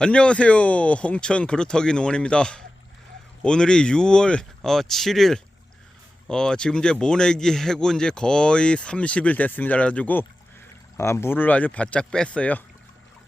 안녕하세요. 홍천 그루터기 농원입니다. 오늘이 6월 7일. 어, 지금 이제 모내기 해고 이제 거의 30일 됐습니다. 그래가지고 아, 물을 아주 바짝 뺐어요.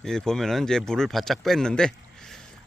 예, 보면은 이제 물을 바짝 뺐는데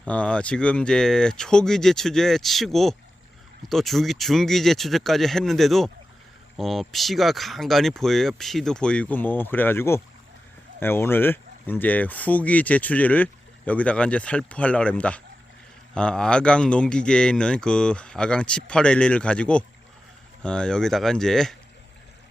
아, 지금 이제 초기 제초제 치고 또 주기, 중기 제초제까지 했는데도 어, 피가 간간히 보여요. 피도 보이고 뭐 그래가지고 예, 오늘 이제 후기 제초제를 여기다가 이제 살포하려고 합니다. 아, 아강 농기계에 있는 그 아강 치파렐리를 가지고 아, 여기다가 이제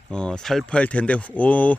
어, 살포할 텐데 오,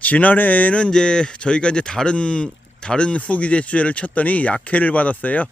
지난해에는 이제 저희가 이제 다른 다른 후기 제초제를 쳤더니 약해를 받았어요.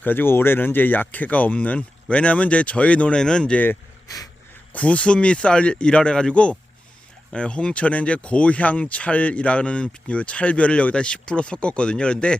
가지고 올해는 이제 약해가 없는 왜냐하면 이제 저희 논에는 이제 구수미 쌀이라 그래가지고 에, 홍천에 이제 고향찰이라는 이 찰별을 여기다 10% 섞었거든요. 근데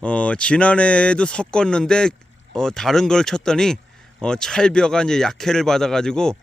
어, 지난해에도 섞었는데 어, 다른 걸 쳤더니 어, 찰벼가 이제 약해를 받아가지고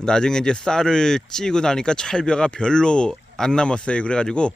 나중에 이제 쌀을 찌고 나니까 찰벼가 별로 안 남았어요. 그래가지고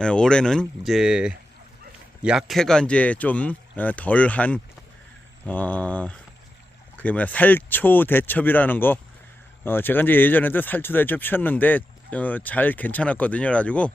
에, 올해는 이제 약해가 이제 좀 어, 덜한 어, 그게 뭐야 살초 대첩이라는 거 어, 제가 이제 예전에도 살초 대첩 쳤는데 어, 잘 괜찮았거든요. 그래가지고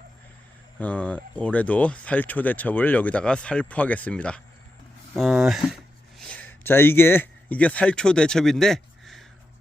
어, 올해도 살초 대첩을 여기다가 살포하겠습니다. 어, 자 이게 이게 살초 대첩인데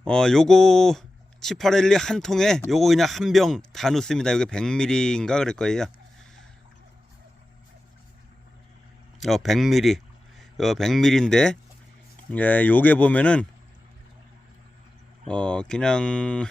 어, 요거 치파렐리 한 통에 요거 그냥 한 병 다 넣습니다. 이게 100ml인가 그럴 거예요. 어, 100ml. 어, 100ml인데 예, 요게 보면은 어, 그냥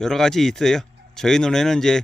여러 가지 있어요. 저희 눈에는 이제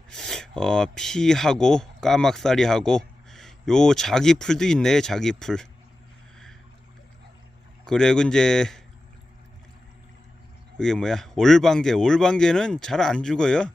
어, 피하고 까막살이하고 요 자기풀도 있네 자기풀. 그리고 이제 이게 뭐야 올방개 올방개는 잘 안 죽어요.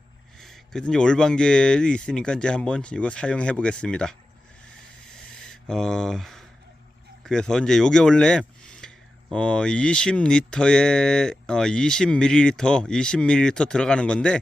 그래도 이제 올방개도 있으니까 이제 한번 이거 사용해 보겠습니다. 어 그래서 이제 요게 원래 어 20리터에 어 20ml 20ml 들어가는 건데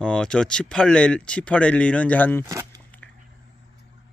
어 저 치팔렐 치파렐리는 이제 한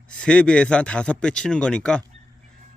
3배에서 한 5배 치는 거니까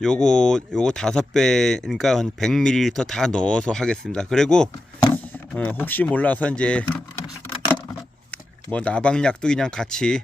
요거 요거 5배 그러니까 한 100ml 다 넣어서 하겠습니다. 그리고 어, 혹시 몰라서 이제 뭐 나방약도 그냥 같이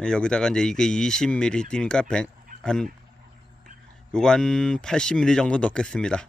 여기다가 이제 이게 20ml니까 100, 한 요거 한 80ml 정도 넣겠습니다.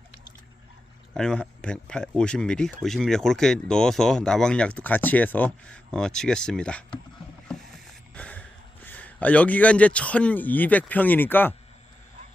아니면 100, 50ml, 50ml 그렇게 넣어서 나방약도 같이 해서 어, 치겠습니다. 아, 여기가 이제 1200평이니까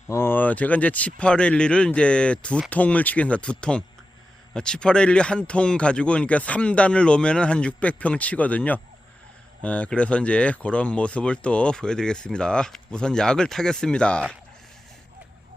어, 제가 이제 치파렐리를 이제 두 통을 치겠습니다. 두 통. 어, 치파렐리 한 통 가지고 그러니까 3단을 놓으면은 한 600평 치거든요. 에, 그래서 이제 그런 모습을 또 보여드리겠습니다. 우선 약을 타겠습니다.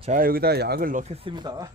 자, 여기다 약을 넣겠습니다.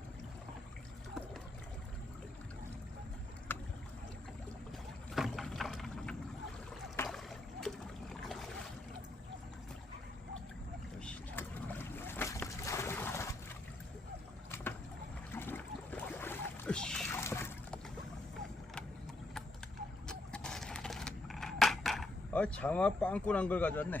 아, 장화 빵꾸난 걸 가져왔네.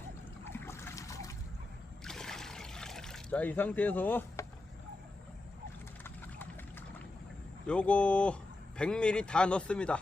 자, 이 상태에서 요거 100ml 다 넣습니다.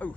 아유.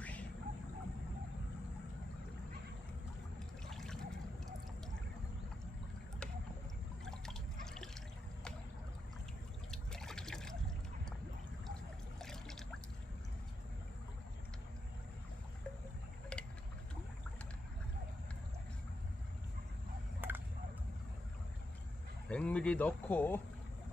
L 넣고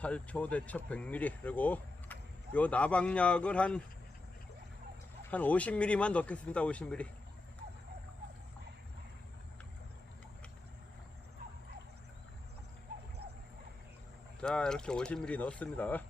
살초 대첩 100ml 그리고 요 나방약을 한 한 50ml만 넣겠습니다. 50ml. 자 이렇게 50ml 넣습니다.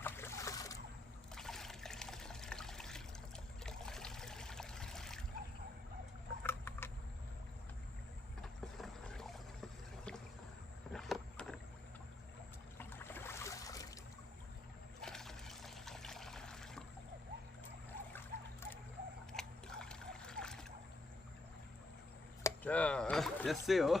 자, 됐어요.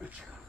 아,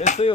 됐어요.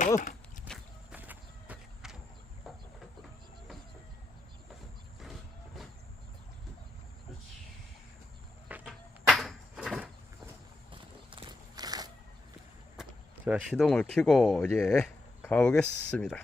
자, 시동을 켜고 이제 가보겠습니다.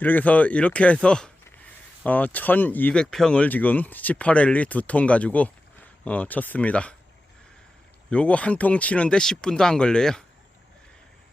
이렇게 해서 이렇게 해서 어, 1200평을 지금 18L 두통 가지고 어, 쳤습니다. 요거 한 통 치는데 10분도 안 걸려요.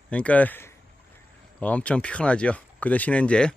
그러니까 엄청 편하죠. 그 대신에 이제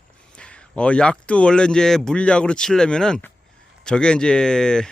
어, 약도 원래 이제 물약으로 치려면은 저게 이제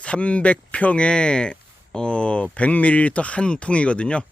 300평에 어, 100ml 한 통이거든요.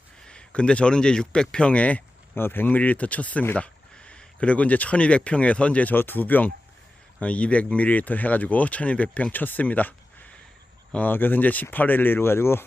근데 저는 이제 600평에 어, 100ml 쳤습니다. 그리고 이제 1200평에서 이제 저 두 병 200ml 해가지고 1200평 쳤습니다. 어, 그래서 이제 18L로 가지고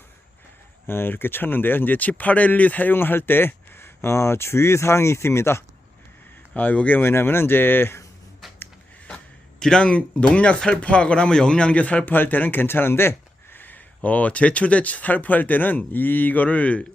어, 이렇게 쳤는데요. 이제 18L 사용할 때 어, 주의사항이 있습니다. 아, 요게 뭐냐면은 이제 기량 농약 살포하거나 뭐 영양제 살포할 때는 괜찮은데 어, 제초제 살포할 때는 이거를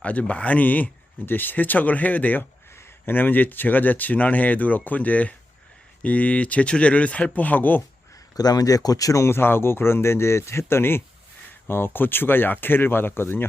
아주 많이 이제 세척을 해야 돼요. 왜냐면 이제 제가 지난해에도 그렇고 이제 이 제초제를 살포하고 그다음에 이제 고추 농사하고 그런데 이제 했더니 어, 고추가 약해를 받았거든요.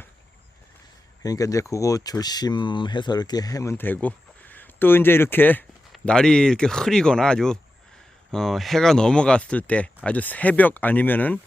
그러니까 이제 그거 조심해서 이렇게 하면 되고 또 이제 이렇게 날이 이렇게 흐리거나 아주 어, 해가 넘어갔을 때 아주 새벽 아니면은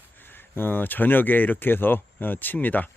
어, 저녁에 이렇게 해서 어, 칩니다.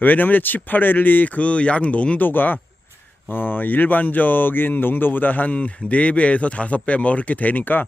왜냐면 치파렐리 그 약 농도가 어, 일반적인 농도보다 한 4배에서 5배 뭐 그렇게 되니까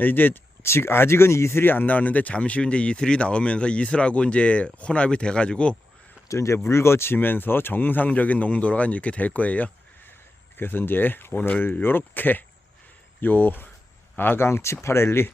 이제 지, 아직은 이슬이 안 나왔는데 잠시 후 이제 이슬이 나오면서 이슬하고 이제 혼합이 돼 가지고 좀 이제 묽어지면서 정상적인 농도가 이렇게 될 거예요. 그래서 이제 오늘 요렇게 요 아강 치파렐리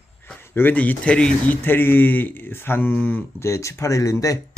여기 이제 이태리 이태리산 이제 치파렐리인데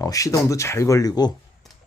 어, 시동도 잘 걸리고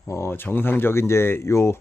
어, 정상적인 이제 요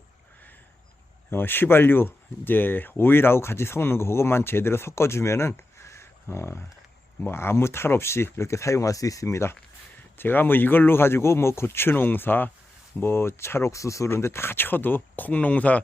어, 휘발유 이제 오일하고 같이 섞는 거 그것만 제대로 섞어주면은 어, 뭐 아무 탈 없이 이렇게 사용할 수 있습니다. 제가 뭐 이걸로 가지고 뭐 고추 농사 뭐 찰옥수수 그런데 다 쳐도 콩 농사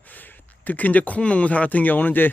특히 이제 콩 농사 같은 경우는 이제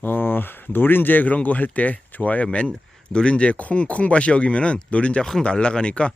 어 노린재 그런 거 할 때 좋아요. 맨 노린재 콩 콩밭이 여기면은 노린재 확 날아가니까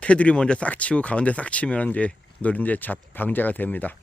테두리 먼저 싹 치고 가운데 싹 치면 이제 노린재 잡 방제가 됩니다.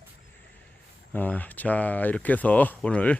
아, 자 이렇게 해서 오늘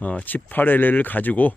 어, 치파렐레를 가지고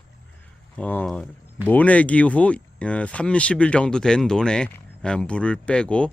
어, 모내기 후 어, 30일 정도 된 논에 에, 물을 빼고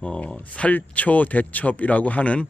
어, 살초 대첩이라고 하는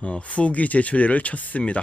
어, 후기 제초제를 쳤습니다.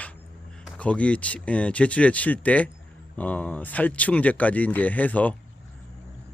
거기 제초제 칠때 어, 살충제까지 이제 해서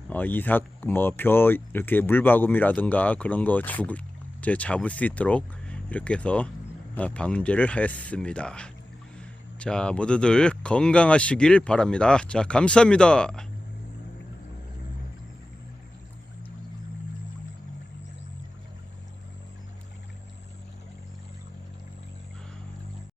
어, 이삭 뭐 벼 이렇게 물바금이라든가 그런 거 죽, 이제 잡을 수 있도록 이렇게 해서 어, 방제를 하였습니다. 자 모두들 건강하시길 바랍니다. 자 감사합니다.